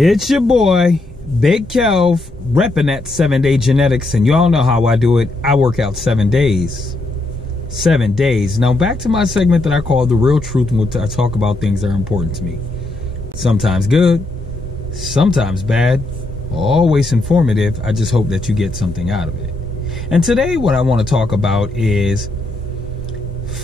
It's your boy, Big Kelv, repping that seven day genetics. And y'all know how I do it. I work out seven days. Seven days. Now, back to my segment that I call The Real Truth, and I talk about things that are important to me. Sometimes good, sometimes bad, always informative. I just hope that you get something out of it. And today, what I want to talk about is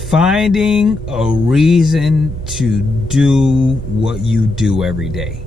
finding a reason to do what you do every day.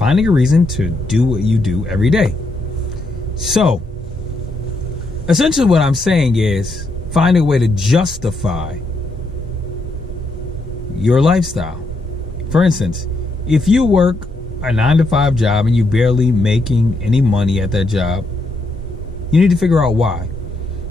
Finding a reason to do what you do every day. So, essentially, what I'm saying is find a way to justify your lifestyle. For instance, if you work a nine to five job and you're barely making any money at that job, you need to figure out why.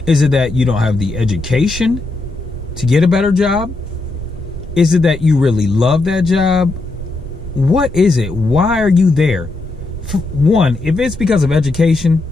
Is it that you don't have the education to get a better job? Is it that you really love that job? What is it? Why are you there? One, if it's because of education,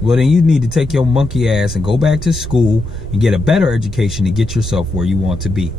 well, then you need to take your monkey ass and go back to school and get a better education to get yourself where you want to be.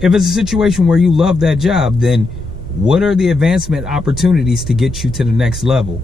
If it's a situation where you love that job, then what are the advancement opportunities to get you to the next level?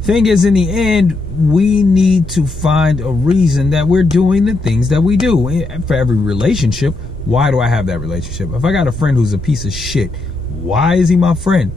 Thing is, in the end, we need to find a reason that we're doing the things that we do. For every relationship, why do I have that relationship? If I got a friend who's a piece of shit, why is he my friend?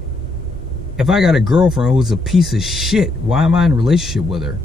If I got a girlfriend who's a piece of shit, why am I in a relationship with her?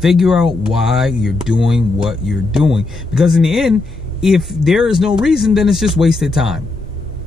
Figure out why you're doing what you're doing. Because in the end, if there is no reason, then it's just wasted time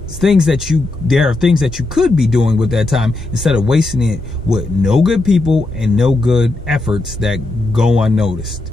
It's things that you there are things that you could be doing with that time instead of wasting it with no good people and no good efforts that go unnoticed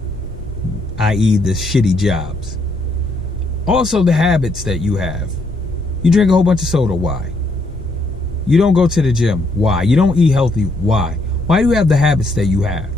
i.e. the shitty jobs also the habits that you have you drink a whole bunch of soda why you don't go to the gym why you don't eat healthy why why do you have the habits that you have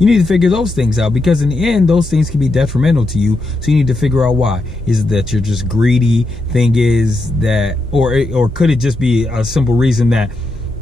you need to figure those things out because in the end, those things can be detrimental to you. So you need to figure out why. Is it that you're just greedy? Thing is that, or or could it just be a simple reason that,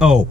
oh,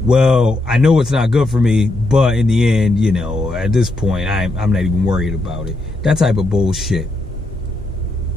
well, I know it's not good for me, but in the end, you know, at this point, I'm I'm not even worried about it. That type of bullshit.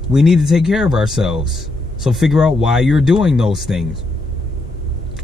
We need to take care of ourselves. So figure out why you're doing those things.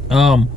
Um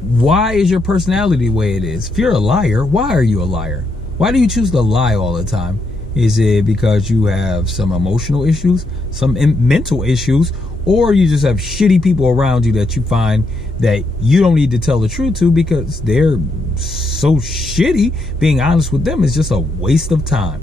why is your personality the way it is? If you're a liar, why are you a liar? Why do you choose to lie all the time? Is it because you have some emotional issues, some mental issues, or you just have shitty people around you that you find that you don't need to tell the truth to because they're so shitty? Being honest with them is just a waste of time.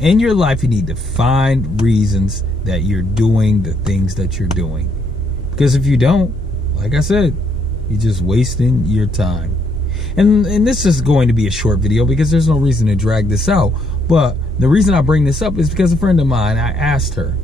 In your life, you need to find reasons that you're doing the things that you're doing. Because if you don't, like I said, you're just wasting your time. And and this is going to be a short video because there's no reason to drag this out. But the reason I bring this up is because a friend of mine, I asked her.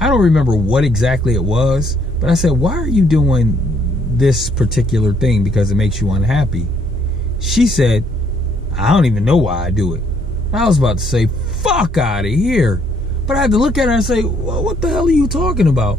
I don't remember what exactly it was, but I said, "Why are you doing this particular thing because it makes you unhappy?" She said, "I don't even know why I do it." I was about to say, "Fuck out of here." But I had to look at her and say, well, what the hell are you talking about?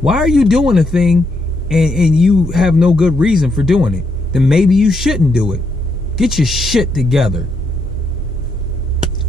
Why are you doing a thing and, and you have no good reason for doing it, then maybe you shouldn't do it. Get your shit together.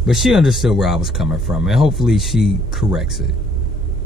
But she understood where I was coming from, and hopefully she corrects it.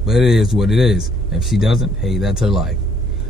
But it is what it is. If she doesn't, hey, that's her life.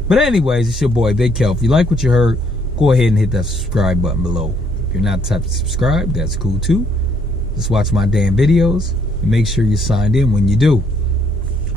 But anyways, it's your boy Big Kel. If you like what you heard, go ahead and hit that subscribe button below. If you're not the type to subscribe, that's cool too. Just watch my damn videos make sure you're signed in when you do.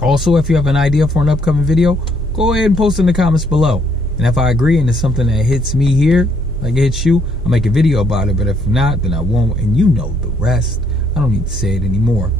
Also, if you have an idea for an upcoming video, go ahead and post in the comments below. And if I agree and it's something that hits me here, like it hits you, I'll make a video about it. But if not, then I won't. And you know the rest. I don't need to say it anymore.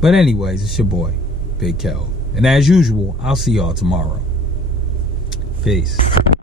But anyways, it's your boy, Big Kel. And as usual, I'll see y'all tomorrow. Peace.